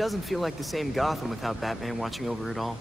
doesn't feel like the same Gotham without Batman watching over it all.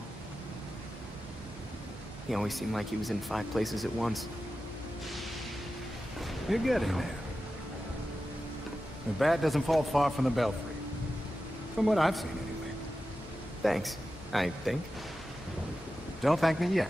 He always seemed like he was in five places at once. You're getting there. The bat doesn't fall far from the belfry. From what I've seen, anyway. Thanks, I think. Don't thank me yet.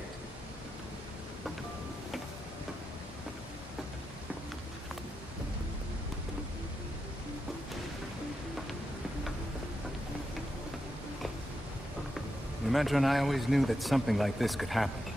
Demetra and I always knew that something like this could happen.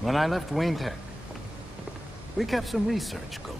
When I left Wayne Tech, we kept some research going.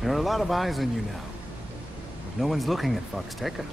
There are a lot of eyes on you now. But no one's looking at Foxtecca.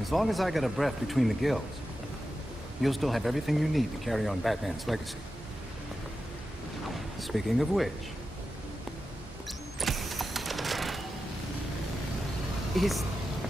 As long as I got a breath between the gills, you'll still have everything you need to carry on Batman's legacy. Speaking of which... Is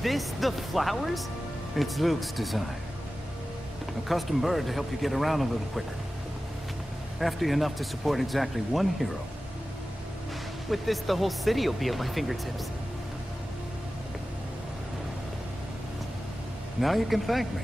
this the flowers? It's Luke's design. A custom bird to help you get around a little quicker. Hefty enough to support exactly one hero. With this, the whole city will be at my fingertips. Now you can thank me.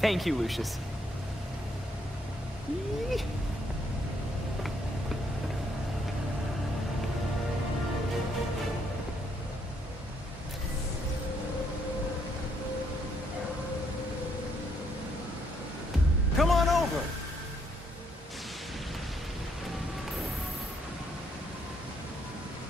Thank you, Lucius.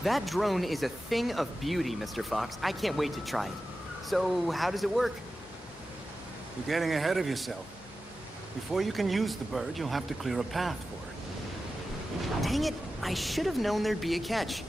That drone is a thing of beauty, Mr. Fox. I can't wait to try it. So, how does it work? You're getting ahead of yourself. Before you can use the bird, you'll have to clear a path for it. Dang it, I should have known there'd be a catch.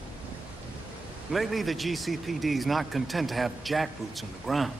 Lately, the GCPD's not content to have jackboots on the ground.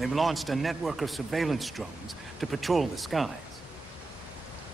They've launched a network of surveillance drones to patrol the skies.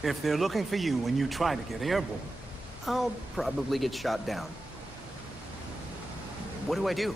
If they're looking for you when you try to get airborne, I'll probably get shot down. What do I do?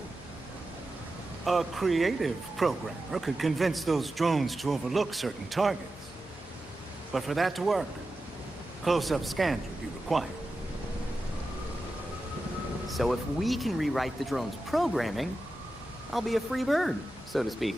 a creative programmer could convince those drones to overlook certain targets. But for that to work, close-up scans would be required. So if we can rewrite the drone's programming, I'll be a free bird, so to speak.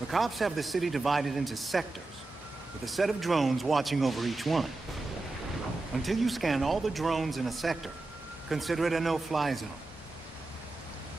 The cops have the city divided into sectors, with a set of drones watching over each one. Until you scan all the drones in a sector, consider it a no-fly zone.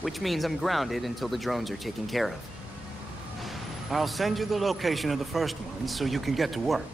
Which means I'm grounded until the drones are taken care of. I'll send you the location of the first one so you can get to work.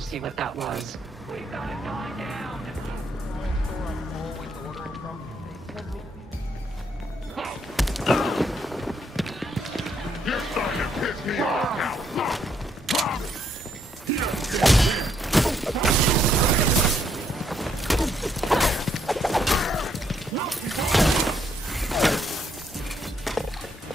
See what that was.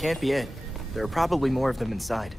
Can't be it. There are probably more of them inside.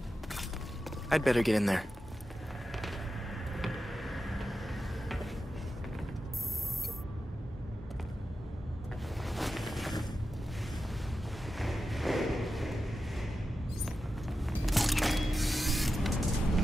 I'd better get in there.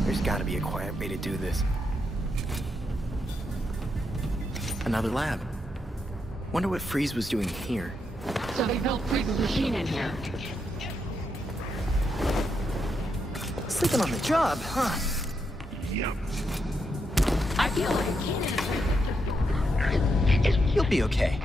There's gotta be a quiet way to do this. Another lab. Wonder what Freeze was doing here. So they built Freeze's machine in here. Sleeping on the job, huh? Yep. I feel like You'll be okay.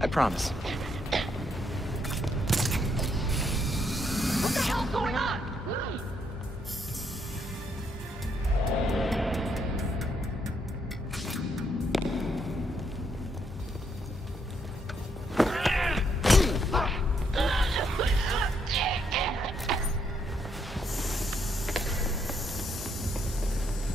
I promise.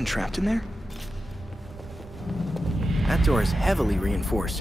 Someone trapped in there? That door is heavily reinforced.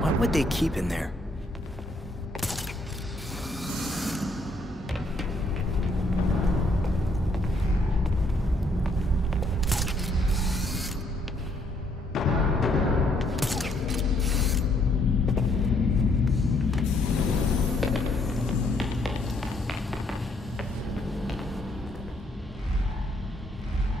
What would they keep in there?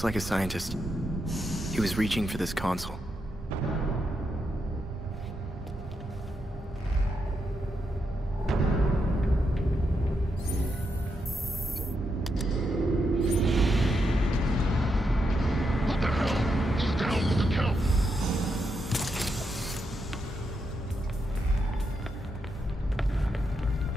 Looks like a scientist. He was reaching for this console.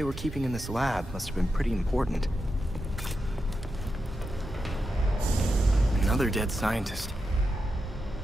They were keeping in this lab must have been pretty important. Another dead scientist.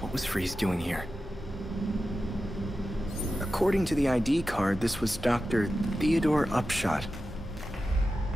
What was Freeze doing here? According to the ID card, this was Dr. Theodore Upshot,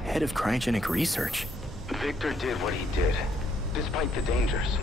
head of cryogenic research. Victor did what he did, despite the dangers.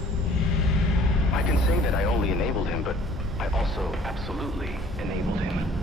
I can say that I only enabled him, but I also absolutely enabled him.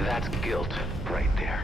That's guilt right there.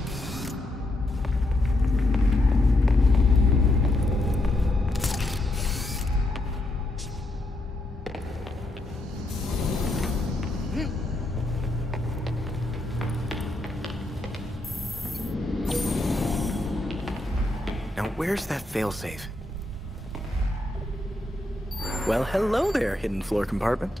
Well, hello there, hidden floor compartment.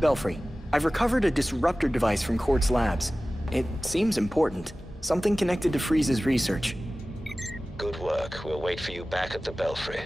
Belfry, I've recovered a disruptor device from Quartz Labs. It seems important. Something connected to Freeze's research. Good work. We'll wait for you back at the Belfry.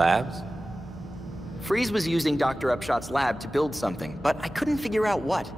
Labs? Freeze was using Dr. Upshot's lab to build something, but I couldn't figure out what.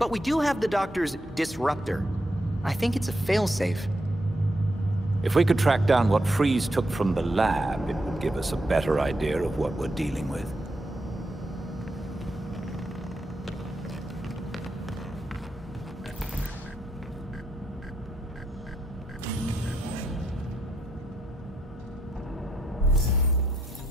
But we do have the doctor's disruptor. I think it's a failsafe. If we could track down what Freeze took from the lab, it would give us a better idea of what we're dealing with.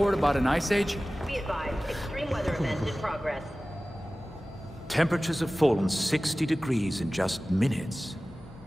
Report about an ice age? Be advised, extreme weather event in progress. Temperatures have fallen 60 degrees in just minutes.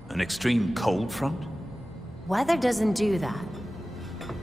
An extreme cold front? Weather doesn't do that.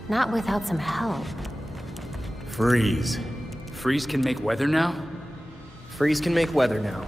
Not without some help. Freeze. Freeze can make weather now? Freeze can make weather now.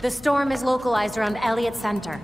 The storm is localized around Elliott Center.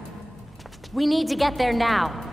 We need to get there now.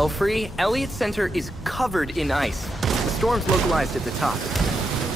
Belfry, Elliott Center is covered in ice. The storm's localized at the top.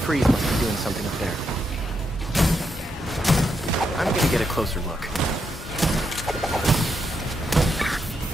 Freeze must be doing something up there. I'm gonna get a closer look.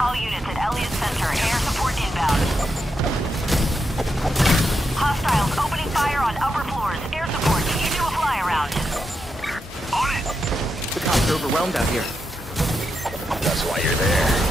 All units at Elliott Center, air support inbound. Hostiles opening fire on upper floors. Air support, can you do a fly around? On it. The cops are overwhelmed out here. That's why you're there.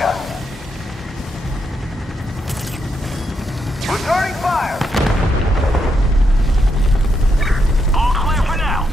Fire. Returning fire. All clear for now.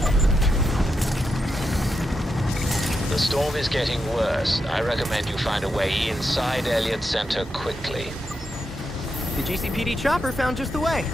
The storm is getting worse. I recommend you find a way inside Elliott Center quickly. The GCPD chopper found just the way.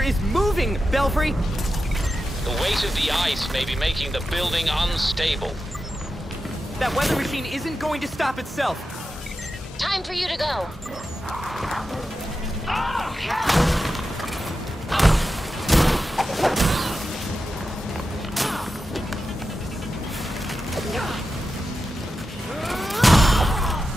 Elliott is moving, Belfry! The weight of the ice may be making the building unstable. That weather machine isn't going to stop itself. Time for you to go. I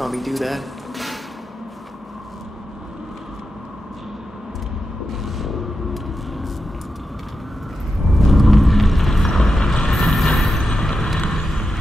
saw me do that.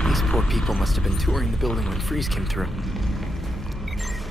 These poor people must have been touring the building when Freeze came through.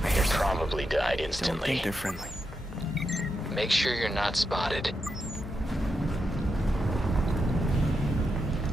I hear. Probably died instantly. Don't instantly. think they're friendly. Make sure you're not spotted.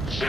He's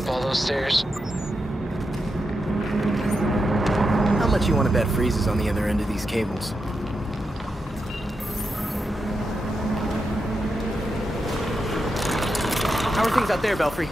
up all those stairs? How much you want to bet Freeze's on the other end of these cables? How are things out there, Belfry?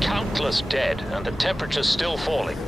Countless dead, and the temperature's still falling.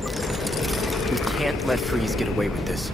We can't let Freeze get away with this.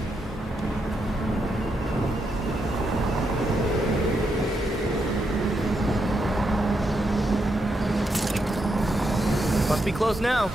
Be close now.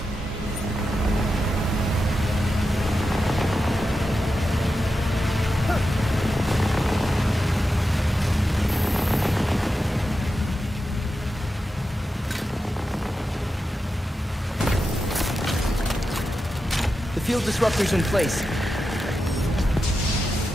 The field disruptor's in place.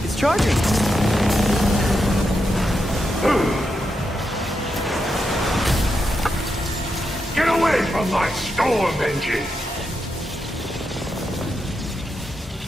It's charging. From my storm engine!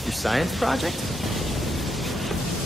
Your science project?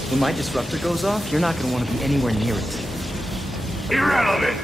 When my disruptor goes off, you're not going to want to be anywhere near it. Irrelevant!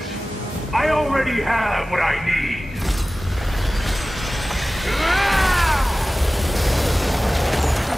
I already have what I need!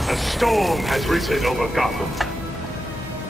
A storm has risen over Gotham.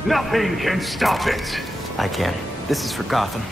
Nothing can stop it! I can. This is for Gotham.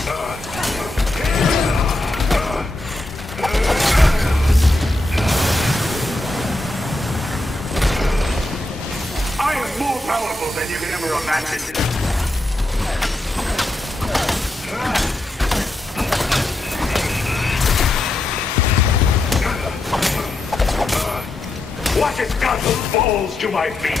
To my feet.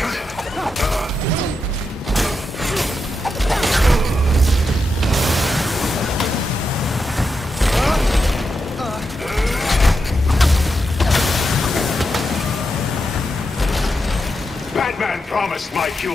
Batman promised my cure.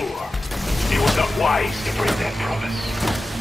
He was not wise to break that promise.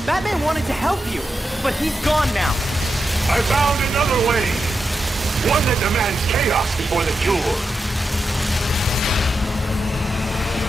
Batman wanted to help you, but he's gone now. I found another way. One that demands chaos before the cure.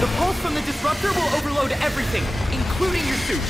The pulse from the disruptor will overload everything, including your suit.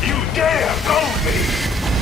You dare goad me!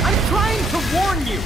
I'm trying to warn you.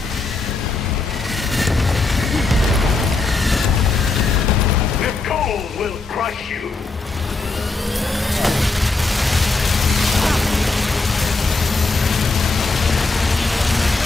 Nicole will crush you.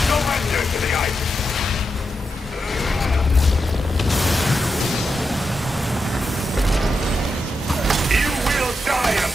Surrender to the ice.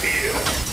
Die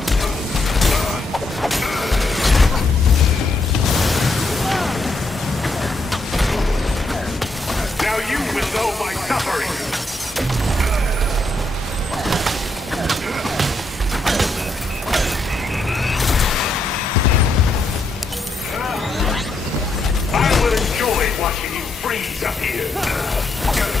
freeze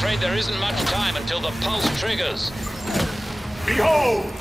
afraid there isn't much time until the pulse triggers. Behold!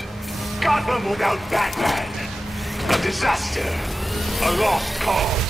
Gotham without Batman! A disaster! A lost cause!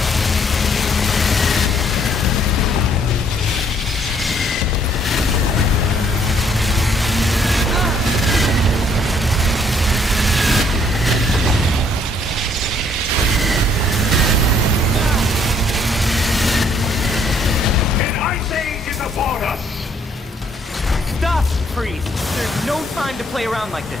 Freeze. There's no time to play around like this.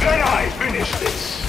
Can I finish this.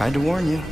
Tried to warn you.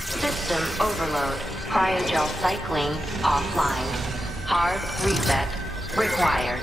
System overload. Cryogel cycling offline. Hard reset required.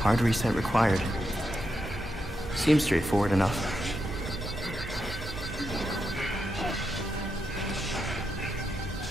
Hard reset required. Seems straightforward enough.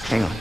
Hang on.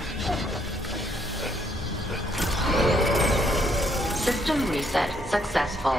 System reset successful.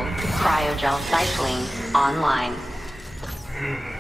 Cryogel cycling online.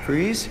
Freeze?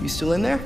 You still in there?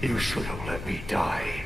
You should have let me die.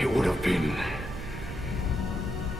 It would have been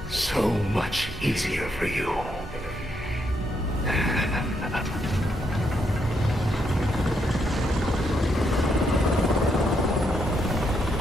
so much easier for you.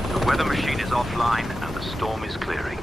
The weather machine is offline and the storm is clearing.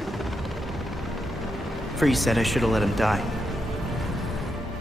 Freeze said I should have let him die.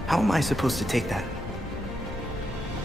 How am I supposed to take that?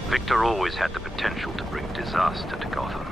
Victor always had the potential to bring disaster to Gotham.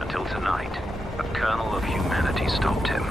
Until tonight, a kernel of humanity stopped him.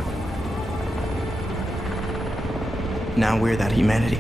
Now we're that humanity.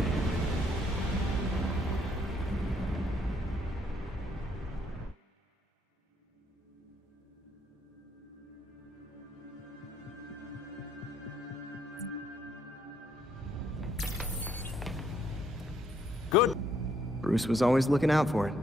Bruce was always looking out for it.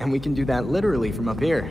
And we can do that literally from up here.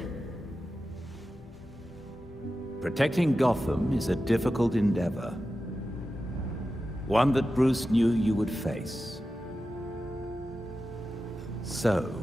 Protecting Gotham is a difficult endeavor. One that Bruce knew you would face. So,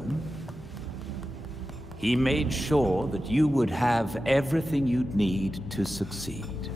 he made sure that you would have everything you'd need to succeed.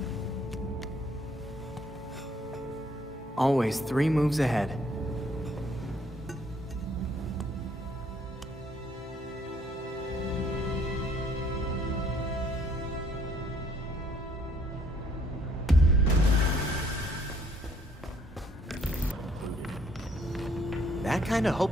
Always three moves ahead.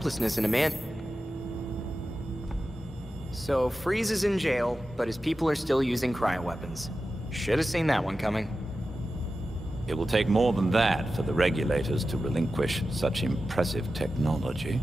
That kind of hopelessness in a man. So, Freeze is in jail, but his people are still using cryoweapons. Should have seen that one coming. It will take more than that for the regulators to relinquish such impressive technology.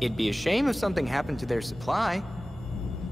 It'd be a shame if something happened to their supply.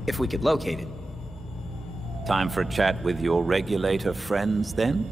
If we could locate it. Time for a chat with your regulator friends, then?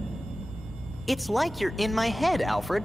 It's like you're in my head, Alfred.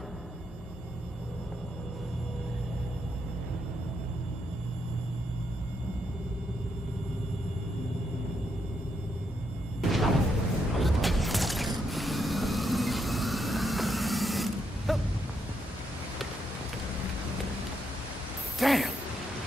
Damn!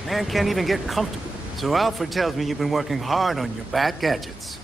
Man can't even get comfortable. So Alfred tells me you've been working hard on your bad gadgets.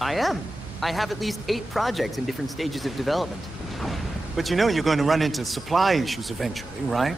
I am. I have at least eight projects in different stages of development. But you know you're going to run into supply issues eventually, right?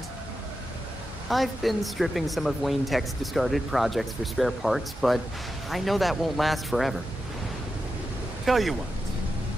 I've been stripping some of Wayne Tech's discarded projects for spare parts, but I know that won't last forever. Tell you what,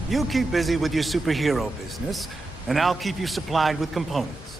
You keep busy with your superhero business, and I'll keep you supplied with components.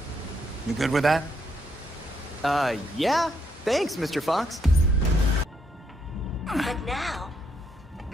You good with that? Uh, yeah. Thanks, Mr. Fox. But now,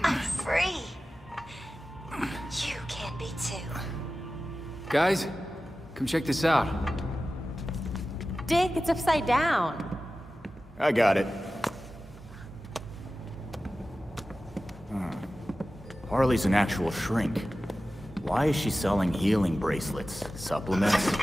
I'm free. You can be too. Guys, come check this out. Dick, it's upside down. I got it. Hmm. Harley's an actual shrink. Why is she selling healing bracelets? Supplements?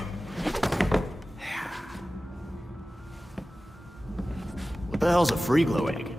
The hell's a free glow egg?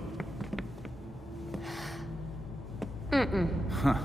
Mm-mm. Huh.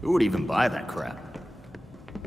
Who would even buy that crap?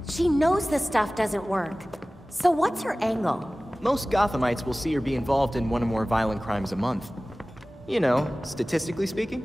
She knows this stuff doesn't work. So what's her angle? Most Gothamites will see her be involved in one or more violent crimes a month. You know, statistically speaking.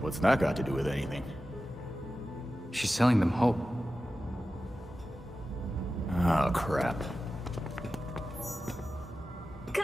What's that got to do with anything? She's selling them hope. Oh, crap.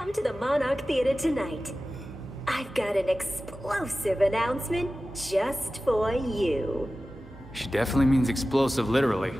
Come to the Monarch Theater tonight. I've got an explosive announcement just for you. She definitely means explosive, literally.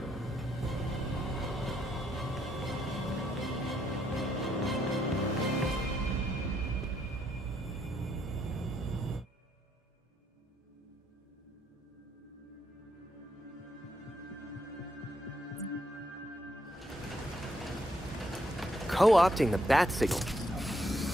Co-opting the bat signal.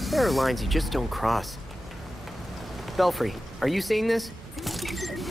There are lines you just don't cross. Belfry, are you seeing this?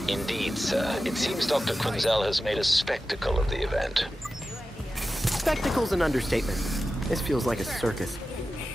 Indeed, sir. It seems Dr. Quinzel has made a spectacle of the event. Spectacle's an understatement. This feels like a circus.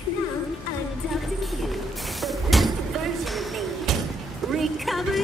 Now, I'm Dr. Q, the best version of me. Recover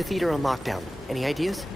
the freaks have the theater on lockdown. Any ideas?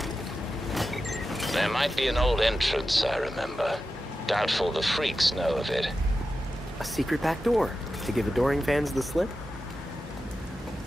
There might be an old entrance, I remember. Doubtful the freaks know of it. A secret back door to give adoring fans the slip?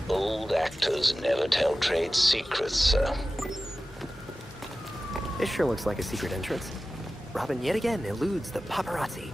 Old actors never tell trade secrets, sir. This sure looks like a secret entrance. Robin yet again eludes the paparazzi.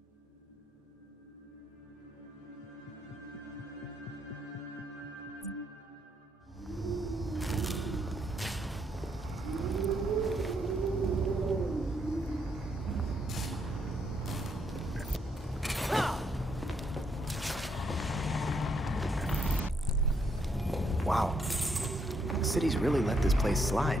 Let this place slide.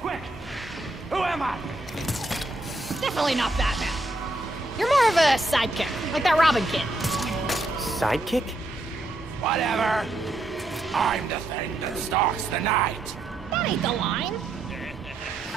Quick! Who am I? Definitely not Batman. You're more of a sidekick, like that Robin kid. Sidekick? Whatever. I'm the thing that stalks the night. That ain't the line.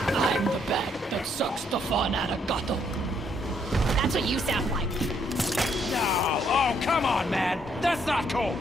I'm the bat that sucks the fun out of Gotham. That's what you sound like. No! Oh, come on, man! That's not cool!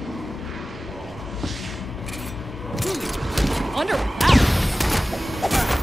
Hmm. Under. Now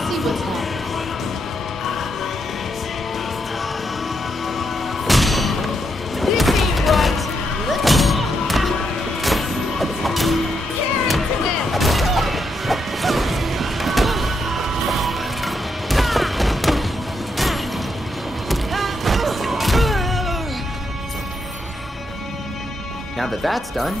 that that's done,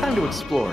time to explore.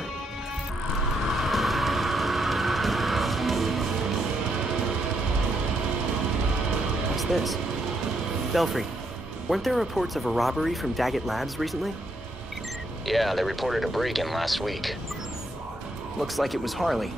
What's this? Belfry, weren't there reports of a robbery from Daggett Labs recently? Yeah, they reported a break-in last week. Looks like it was Harley.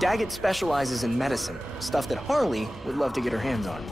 Daggett specializes in medicine, stuff that Harley would love to get her hands on.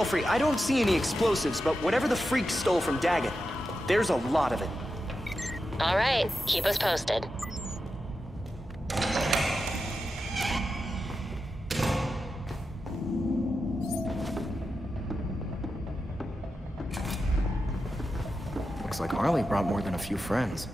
Belfry, I don't see any explosives, but whatever the freak stole from Daggett, there's a lot of it. All right, keep us posted. Looks like Harley brought more than a few friends.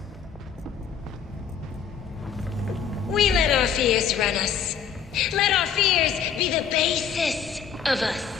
We let our fears run us. Let our fears be the basis of us.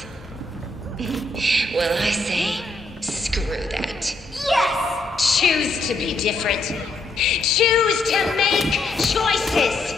Well, I say, screw that. Yes! Choose to be different. Choose to make choices.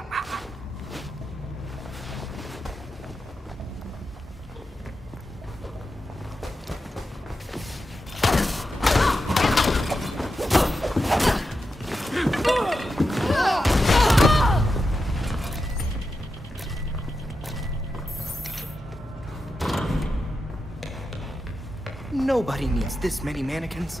Nobody needs this many mannequins.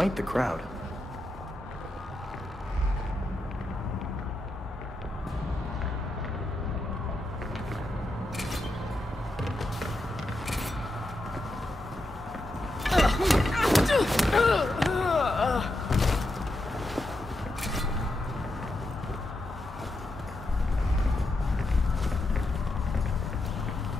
Quite the crowd.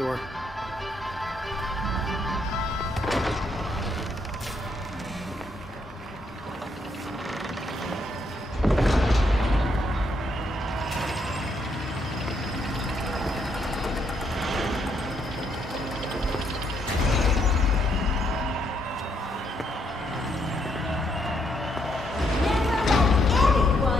Door.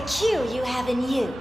The. Q you have in you.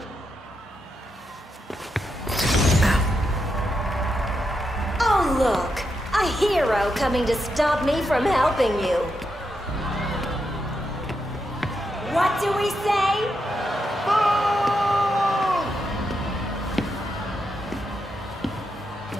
Oh, look! A hero coming to stop me from helping you. What do we say?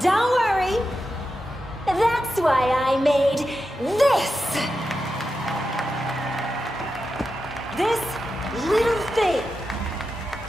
Don't worry. That's why I made this. This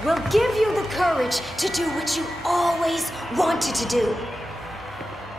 will give you the courage to do what you always wanted to do.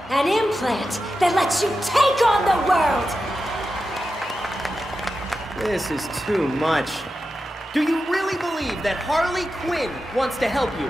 An implant that lets you take on the world! This is too much. Do you really believe that Harley Quinn wants to help you?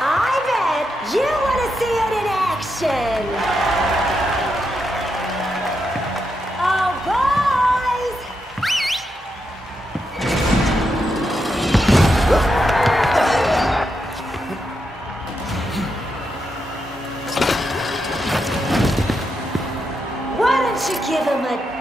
I bet you want to see it in action!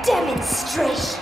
Demonstration?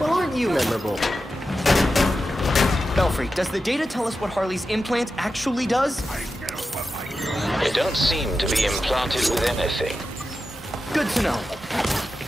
Well, aren't you memorable? Belfry, does the data tell us what Harley's implant actually does? It don't seem to be implanted with anything. Good to know.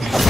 This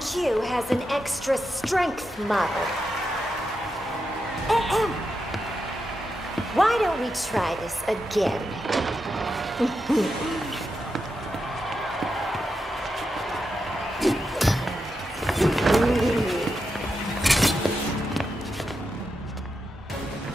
Thankfully, Q has an extra strength model. Ahem. Why don't we try this again?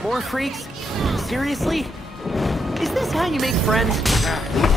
More freaks? Seriously? Is this how you make friends? Time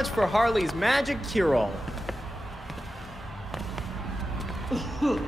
much for Harley's magic cure-all.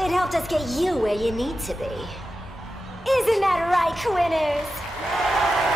It helped us get you where you need to be. Isn't that right, Quinners?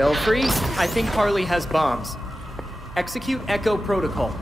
Belfry, I think Harley has bombs. Execute Echo Protocol.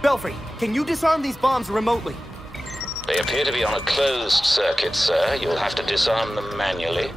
Belfry, can you disarm these bombs remotely? They appear to be on a closed circuit, sir. You'll have to disarm them manually.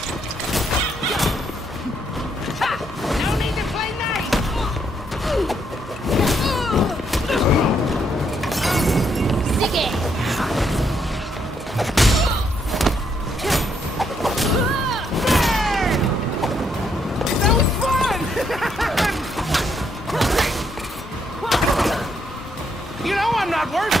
Not worth